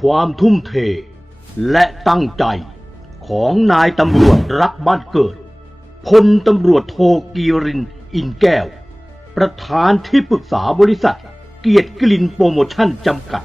ความทุ่มเท และตั้งใจของนายตำรวจรักบ้านเกิดพลตำรวจโทกีรินอินแก้ว ประธานที่ปรึกษาบริษัท เกียรติกลินโปรโมชั่นจำกัด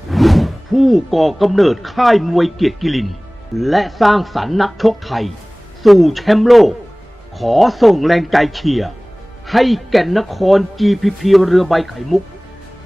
ผู้ก่อกำเนิดค่ายมวยเกียรติกิลิน และสร้างสรรค์นักชกไทย สู่แชมป์โลก ขอส่งแรงใจเชียร์ให้แก่นนคร GPP เรือใบไข่มุก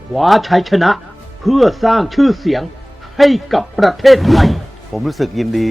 คว้าชัยชนะเพื่อสร้างชื่อเสียง ให้กับประเทศไทย ผมรู้สึกยินดี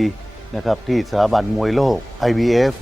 นะครับที่สถาบันมวยโลก IBF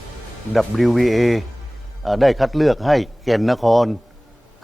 WBA ได้คัดเลือกให้แก่นนคร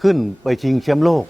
ขึ้นไปชิงแชมป์โลก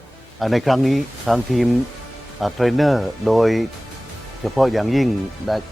ในครั้งนี้ทางทีมเทรนเนอร์โดยเฉพาะอย่างยิ่ง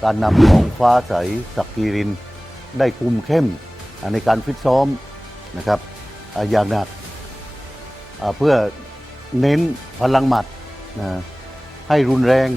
การนำของฟ้าใสสักกีริน ได้คุมเข้มในการฟิตซ้อมนะครับอย่างหนักเพื่อเน้นพลังหมัดให้รุนแรง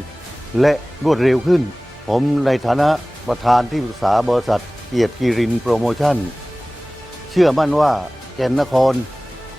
และรวดเร็วขึ้น ผมในฐานะประธานที่ปรึกษาบริษัทเกียรติกีรินโปรโมชั่น เชื่อมั่นว่าแก่นนคร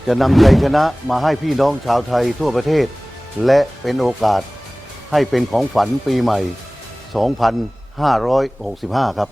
จะนำชัยชนะมาให้พี่น้องชาวไทยทั่วประเทศ และเป็นโอกาสให้เป็นของฝันปีใหม่ 2565 ครับ